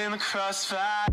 in the crossfire.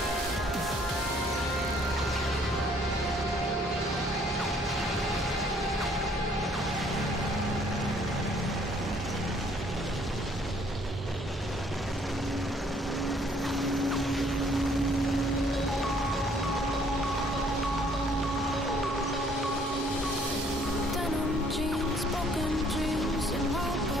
Broken dreams in my